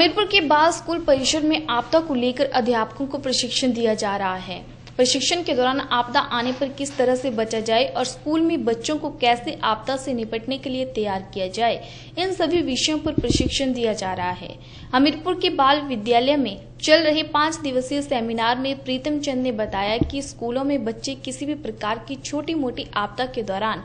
हमीरपुर के बाल स्कूल परिसर में आपदा को लेकर अध्यापकों को प्रशिक्षण दिया जा रहा है। प्रशिक्षण के दौरान आपदा आने पर किस तरह से बचा जाए और स्कूल में बच्चों को कैसे आपदा से निपटने के लिए तैयार किया जाए, इन सभी विषयों पर प्रशिक्षण दिया जा रहा है। हमीरपुर के बाल विद्यालय में चल रहे पाँच दिवसीय सेमिनार में प्रीतम चंद ने बताया कि स्कूलों में बच्चे किसी भी प्रकार की छोटी मोटी आपदा के दौरान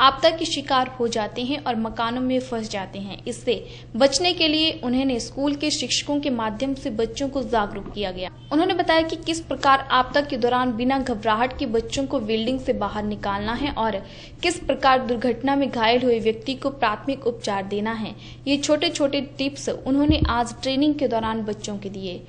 आपदा के शिकार हो जाते हैं और मकानों में फंस जाते हैं। इससे बचने के लिए उन्होंने स्कूल के शिक्षकों के माध्यम से बच्चों को जागरूक किया गया। उन्होंने बताया कि किस प्रकार आपदा के दौरान बिना घबराहट के बच्चों को बिल्डिंग से बाहर निकालना है और किस प्रकार दुर्घटना में घायल हुए व्यक्ति को प्राथमिक उपचार देना है। ये छोटे छोटे टिप्स उन्होंने आज ट्रेनिंग के दौरान बच्चों के दिए।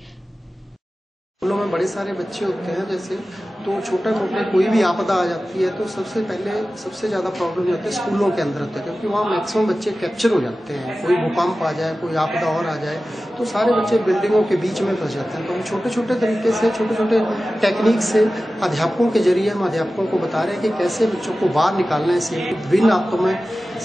स्कूलों में बड़े सारे बच्चे होते हैं, जैसे तो छोटे मोटे कोई भी आपदा आ जाती है तो सबसे पहले सबसे ज़्यादा प्रॉब्लम होती है स्कूलों के अंदर होते हैं, क्योंकि वहाँ मैक्सिमम बच्चे कैप्चर हो जाते हैं। कोई भूकंप आ जाए, कोई आपदा और आ जाए तो सारे बच्चे बिल्डिंगों के बीच में फंस जाते हैं। तो हम छोटे छोटे तरीके से छोटे छोटे टेक्निक से अध्यापकों के ज़रिए हम अध्यापकों को बता रहे हैं कि कैसे बच्चों को बाहर निकालना है सेफ्टी विन आपको में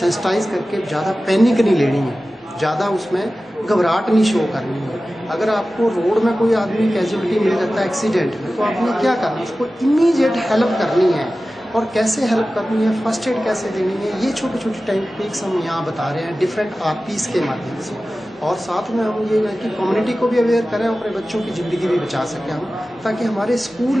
सेंसिटाइज करके ज़्यादा पैनिक नहीं लेनी है। ज़्यादा उसमें घबराहट नहीं शो करनी है। अगर आपको रोड में कोई आदमी कैजुअलिटी मिल जाता है एक्सीडेंट में तो आपने क्या करना उसको इमीडिएट हेल्प करनी है। और कैसे हेल्प करनी है? फ़र्स्ट एड कैसे देनी है? ये छोटी छोटी टेक्निक्स हम यहाँ बता रहे हैं डिफरेंट आरपीस के माध्यम से। और साथ में हम ये है कि कम्युनिटी को भी अवेयर करें, अपने बच्चों की ज़िंदगी भी बचा सकें हम, ताकि हमारे स्कूल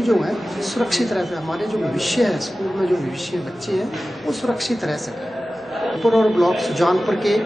जो है, सुरक्षित रह सके। हमारे जो भविष्य है स्कूल में जो भविष्य बच्चे हैं, वो सुरक्षित रह सकें। जयपुर और ब्लॉक सुजानपुर के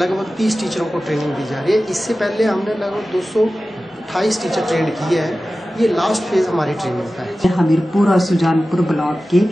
लगभग 30 टीचरों को ट्रेनिंग दी जा रही है। इससे पहले हमने लगभग दो सौ अट्ठाईस टीचर ट्रेंड किए हैं। ये लास्ट फ़ेज़ हमारी ट्रेनिंग का है। हमीरपुर और सुजानपुर ब्लॉक के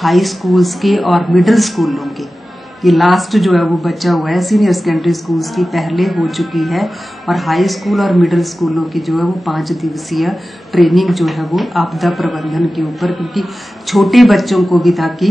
हाई स्कूल्स के और मिडिल स्कूलों के। ये लास्ट जो है वो बचा हुआ है। सीनियर सेकेंडरी स्कूल्स की पहले हो चुकी है और हाई स्कूल और मिडिल स्कूलों की जो है वो पाँच दिवसीय ट्रेनिंग जो है वो आपदा प्रबंधन के ऊपर, क्योंकि छोटे बच्चों को भी ताकि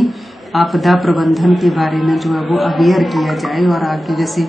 आपदा प्रबंधन के बारे में जो है वो अवेयर किया जाए और आगे जैसे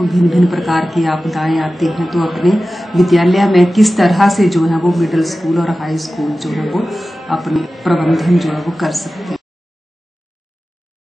भिन्न भिन्न प्रकार की आपदाएँ आती हैं तो अपने विद्यालय में किस तरह से जो है वो मिडिल स्कूल और हाई स्कूल जो है वो अपने प्रबंधन जो है वो कर सकते हैं।